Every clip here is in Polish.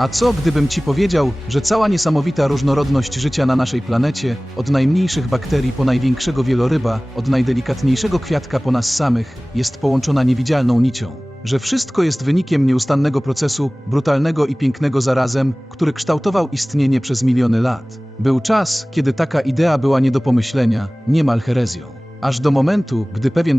A co gdybym ci powiedział, że cała niesamowita różnorodność życia na naszej planecie, od najmniejszych bakterii po największego wieloryba, od najdelikatniejszego kwiatka po nas samych, jest połączona niewidzialną nicią? Że wszystko jest wynikiem nieustannego procesu, brutalnego i pięknego zarazem, który kształtował istnienie przez miliony lat. Był czas, kiedy taka idea była nie do pomyślenia, niemal herezją. Aż do momentu, gdy pewien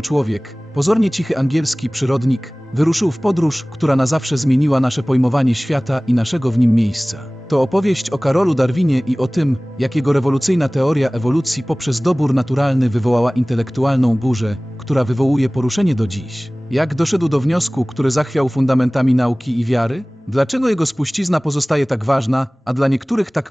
człowiek, pozornie cichy angielski przyrodnik, wyruszył w podróż, która na zawsze zmieniła nasze pojmowanie świata i naszego w nim miejsca. To opowieść o Karolu Darwinie i o tym, jak jego rewolucyjna teoria ewolucji poprzez dobór naturalny wywołała intelektualną burzę, która wywołuje poruszenie do dziś. Jak doszedł do wniosku, który zachwiał fundamentami nauki i wiary? Dlaczego jego spuścizna pozostaje tak ważna, a dla niektórych tak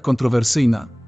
kontrowersyjna?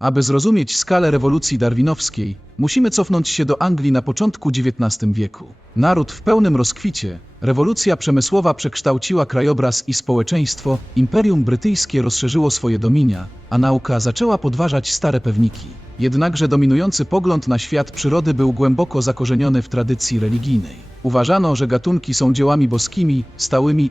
Aby zrozumieć skalę rewolucji darwinowskiej, musimy cofnąć się do Anglii na początku XIX wieku. Naród w pełnym rozkwicie, rewolucja przemysłowa przekształciła krajobraz i społeczeństwo, Imperium Brytyjskie rozszerzyło swoje dominia, a nauka zaczęła podważać stare pewniki. Jednakże dominujący pogląd na świat przyrody był głęboko zakorzeniony w tradycji religijnej. Uważano, że gatunki są dziełami boskimi, stałymi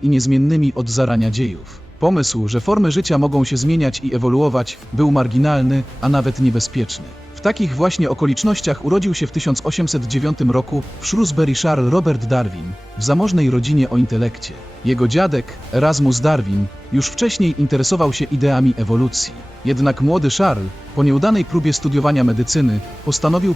i niezmiennymi od zarania dziejów. Pomysł, że formy życia mogą się zmieniać i ewoluować, był marginalny, a nawet niebezpieczny. W takich właśnie okolicznościach urodził się w 1809 roku w Shrewsbury Robert Darwin, w zamożnej rodzinie o intelekcie. Jego dziadek, Erasmus Darwin, już wcześniej interesował się ideami ewolucji. Jednak młody Charles, po nieudanej próbie studiowania medycyny, postanowił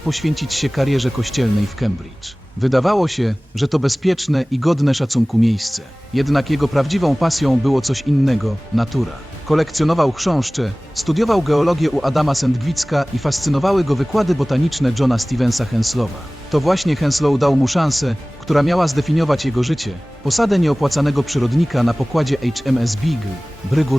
poświęcić się karierze kościelnej w Cambridge. Wydawało się, że to bezpieczne i godne szacunku miejsce. Jednak jego prawdziwą pasją było coś innego natura. Kolekcjonował chrząszcze, studiował geologię u Adama Sandwicka i fascynowały go wykłady botaniczne Johna Stevensa Henslowa. To właśnie Henslow dał mu szansę, która miała zdefiniować jego życie, posadę nieopłacanego przyrodnika na pokładzie HMS Beagle, brygu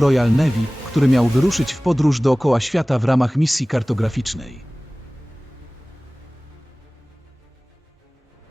Royal Navy, który miał wyruszyć w podróż dookoła świata w ramach misji kartograficznej.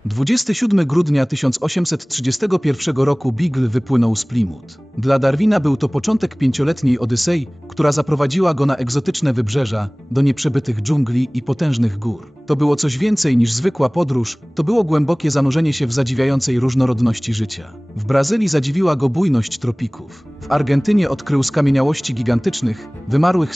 27 grudnia 1831 roku Beagle wypłynął z Plymouth. Dla Darwina był to początek pięcioletniej Odysei, która zaprowadziła go na egzotyczne wybrzeża, do nieprzebytych dżungli i potężnych gór. To było coś więcej niż zwykła podróż, to było głębokie zanurzenie się w zadziwiającej różnorodności życia. W Brazylii zadziwiła go bujność tropików. W Argentynie odkrył skamieniałości gigantycznych, wymarłych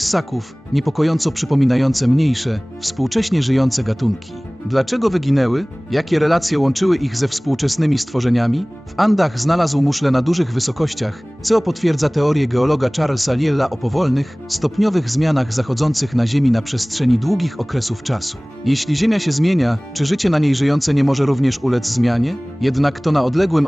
ssaków, niepokojąco przypominające mniejsze, współcześnie żyjące gatunki. Dlaczego wyginęły? Jakie relacje łączyły ich ze współczesnymi stworzeniami? W Andach znalazł muszle na dużych wysokościach, co potwierdza teorię geologa Charlesa Lyella o powolnych, stopniowych zmianach zachodzących na Ziemi na przestrzeni długich okresów czasu. Jeśli Ziemia się zmienia, czy życie na niej żyjące nie może również ulec zmianie? Jednak to na odległym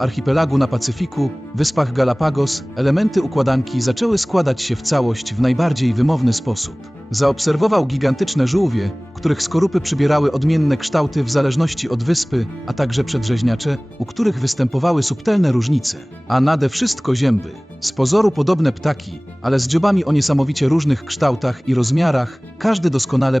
archipelagu na Pacyfiku, wyspach Galapagos, elementy układanki zaczęły składać się w całość w najbardziej wymowny sposób. Zaobserwował gigantyczne żółwie, których skorupy przybierały odmienne kształty w zależności od wyspy, a także przedrzeźniacze, u których występowały subtelne różnice, a nade wszystko zięby. Z pozoru podobne ptaki, ale z dziobami o niesamowicie różnych kształtach i rozmiarach, każdy doskonale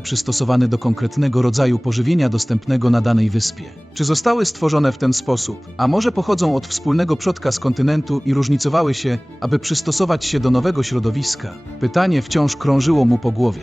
przystosowany do konkretnego rodzaju pożywienia dostępnego na danej wyspie. Czy zostały stworzone w ten sposób, a może pochodzą od wspólnego przodka z kontynentu i różnicowały się, aby przystosować się do nowego środowiska? Pytanie wciąż krążyło mu po głowie.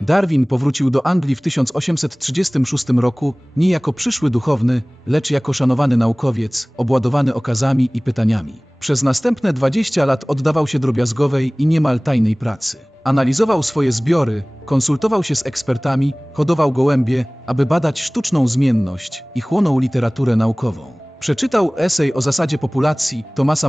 Darwin powrócił do Anglii w 1836 roku nie jako przyszły duchowny, lecz jako szanowany naukowiec, obładowany okazami i pytaniami. Przez następne 20 lat oddawał się drobiazgowej i niemal tajnej pracy. Analizował swoje zbiory, konsultował się z ekspertami, hodował gołębie, aby badać sztuczną zmienność i chłonął literaturę naukową. Przeczytał esej o zasadzie populacji Thomasa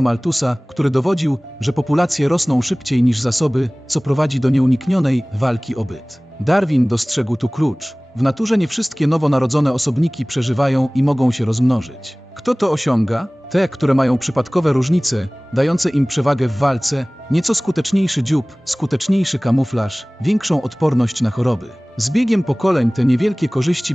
Malthusa, który dowodził, że populacje rosną szybciej niż zasoby, co prowadzi do nieuniknionej walki o byt. Darwin dostrzegł tu klucz. W naturze nie wszystkie nowonarodzone osobniki przeżywają i mogą się rozmnożyć. Kto to osiąga? Te, które mają przypadkowe różnice, dające im przewagę w walce, nieco skuteczniejszy dziób, skuteczniejszy kamuflaż, większą odporność na choroby. Z biegiem pokoleń te niewielkie korzyści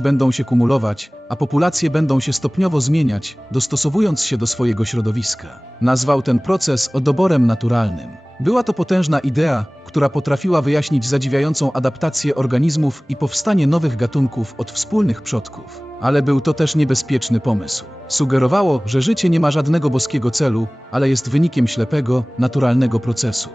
będą się kumulować, a populacje będą się stopniowo zmieniać, dostosowując się do swojego środowiska. Nazwał ten proces odoborem naturalnym. Była to potężna idea, która potrafiła wyjaśnić zadziwiającą adaptację organizmów i powstanie nowych gatunków od wspólnych przodków. Ale był to też niebezpieczny pomysł. Sugerowało, że życie nie ma żadnego boskiego celu, ale jest wynikiem ślepego, naturalnego procesu.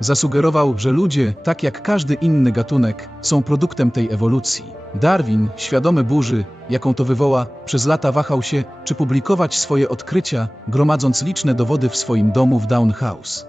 Zasugerował, że ludzie, tak jak każdy inny gatunek, są produktem tej ewolucji. Darwin, świadomy burzy, jaką to wywoła, przez lata wahał się, czy publikować swoje odkrycia, gromadząc liczne dowody w swoim domu w Down House.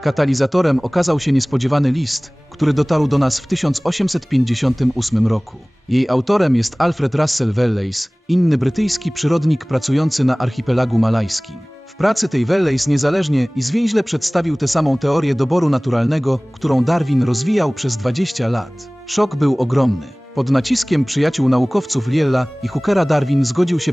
Katalizatorem okazał się niespodziewany list, który dotarł do nas w 1858 roku. Jej autorem jest Alfred Russel Wallace, inny brytyjski przyrodnik pracujący na archipelagu malajskim. W pracy tej Wallace niezależnie i zwięźle przedstawił tę samą teorię doboru naturalnego, którą Darwin rozwijał przez 20 lat. Szok był ogromny. Pod naciskiem przyjaciół naukowców Liella i Hookera Darwin zgodził się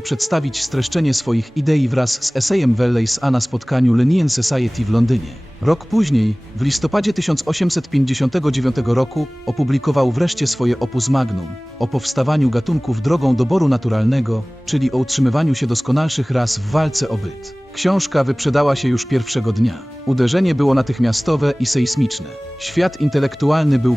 przedstawić streszczenie swoich idei wraz z esejem Wallace na spotkaniu Linnean Society w Londynie. Rok później, w listopadzie 1859 roku, opublikował wreszcie swoje opus magnum o powstawaniu gatunków drogą doboru naturalnego, czyli o utrzymywaniu się doskonalszych ras w walce o byt. Książka wyprzedała się już pierwszego dnia. Uderzenie było natychmiastowe i sejsmiczne. Świat intelektualny był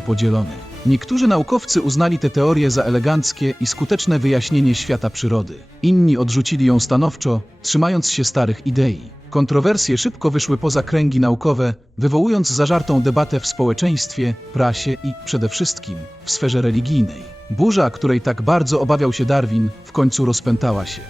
podzielony. Niektórzy naukowcy uznali tę teorię za eleganckie i skuteczne wyjaśnienie świata przyrody. Inni odrzucili ją stanowczo, trzymając się starych idei. Kontrowersje szybko wyszły poza kręgi naukowe, wywołując zażartą debatę w społeczeństwie, prasie i, przede wszystkim, w sferze religijnej. Burza, której tak bardzo obawiał się Darwin, w końcu rozpętała się.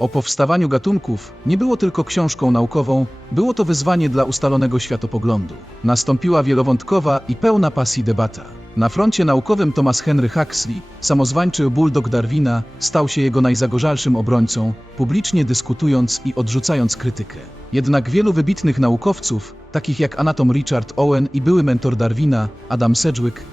O powstawaniu gatunków nie było tylko książką naukową, było to wyzwanie dla ustalonego światopoglądu. Nastąpiła wielowątkowa i pełna pasji debata. Na froncie naukowym Thomas Henry Huxley, samozwańczy bulldog Darwina, stał się jego najzagorzalszym obrońcą, publicznie dyskutując i odrzucając krytykę. Jednak wielu wybitnych naukowców, takich jak anatom Richard Owen i były mentor Darwina, Adam Sedgwick,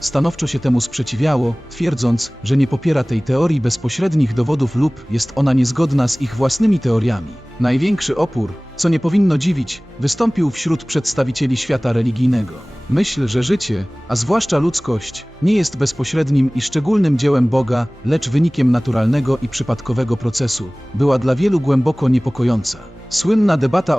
stanowczo się temu sprzeciwiało, twierdząc, że nie popiera tej teorii bezpośrednich dowodów lub jest ona niezgodna z ich własnymi teoriami. Największy opór, co nie powinno dziwić, wystąpił wśród przedstawicieli świata religijnego. Myśl, że życie, a zwłaszcza ludzkość, nie jest bezpośrednim i szczególnym dziełem Boga, lecz wynikiem naturalnego i przypadkowego procesu, była dla wielu głęboko niepokojąca. Słynna debata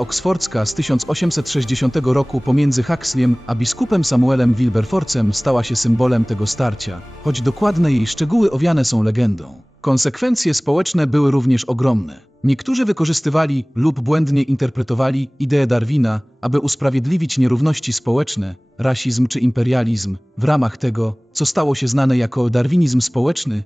oksfordzka z 1860 roku pomiędzy Huxleyem a biskupem Samuelem Wilberforcem stała się symbolem tego starcia, choć dokładne jej szczegóły owiane są legendą. Konsekwencje społeczne były również ogromne. Niektórzy wykorzystywali lub błędnie interpretowali ideę Darwina, aby usprawiedliwić nierówności społeczne, rasizm czy imperializm, w ramach tego, co stało się znane jako darwinizm społeczny,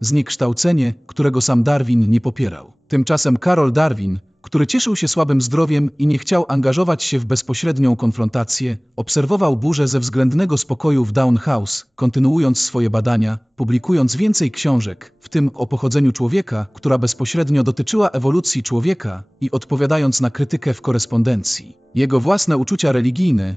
zniekształcenie, którego sam Darwin nie popierał. Tymczasem Karol Darwin, który cieszył się słabym zdrowiem i nie chciał angażować się w bezpośrednią konfrontację, obserwował burzę ze względnego spokoju w Down House, kontynuując swoje badania, publikując więcej książek, w tym o pochodzeniu człowieka, która bezpośrednio dotyczyła ewolucji człowieka i odpowiadając na krytykę w korespondencji. Jego własne uczucia religijne,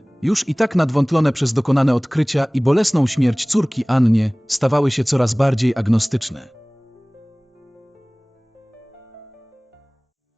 już i tak nadwątlone przez dokonane odkrycia i bolesną śmierć córki Annie, stawały się coraz bardziej agnostyczne.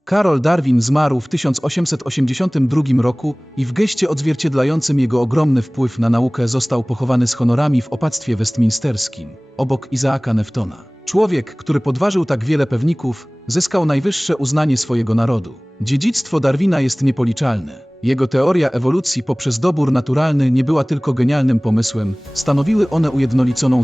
Karol Darwin zmarł w 1882 roku i w geście odzwierciedlającym jego ogromny wpływ na naukę został pochowany z honorami w opactwie westminsterskim, obok Izaaka Neftona. Człowiek, który podważył tak wiele pewników, zyskał najwyższe uznanie swojego narodu. Dziedzictwo Darwina jest niepoliczalne. Jego teoria ewolucji poprzez dobór naturalny nie była tylko genialnym pomysłem, stanowiły one ujednoliconą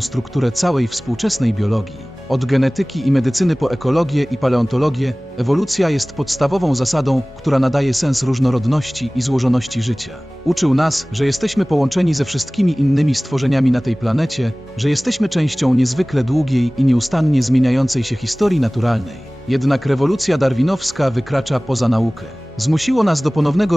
strukturę całej współczesnej biologii. Od genetyki i medycyny po ekologię i paleontologię, ewolucja jest podstawową zasadą, która nadaje sens różnorodności i złożoności życia. Uczył nas, że jesteśmy połączeni ze wszystkimi innymi stworzeniami na tej planecie, że jesteśmy częścią niezwykle długiej i nieustannie zmieniającej się historii naturalnej. Jednak rewolucja darwinowska wykracza poza naukę. Zmusiło nas do ponownego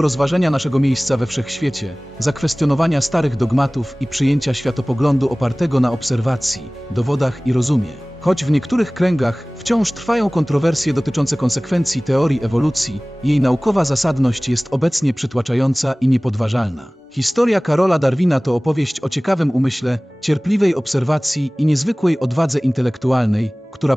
rozważenia naszego miejsca we wszechświecie, zakwestionowania starych dogmatów i przyjęcia światopoglądu opartego na obserwacji, dowodach i rozumie. Choć w niektórych kręgach wciąż trwają kontrowersje dotyczące konsekwencji teorii ewolucji, jej naukowa zasadność jest obecnie przytłaczająca i niepodważalna. Historia Karola Darwina to opowieść o ciekawym umyśle, cierpliwej obserwacji i niezwykłej odwadze intelektualnej, która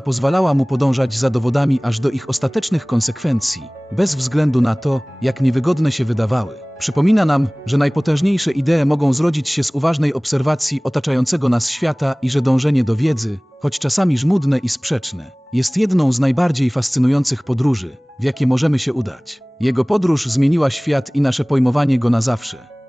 pozwalała mu podążać za dowodami aż do ich ostatecznych konsekwencji, bez względu na na to, jak niewygodne się wydawały. Przypomina nam, że najpotężniejsze idee mogą zrodzić się z uważnej obserwacji otaczającego nas świata i że dążenie do wiedzy, choć czasami żmudne i sprzeczne, jest jedną z najbardziej fascynujących podróży, w jakie możemy się udać. Jego podróż zmieniła świat i nasze pojmowanie go na zawsze.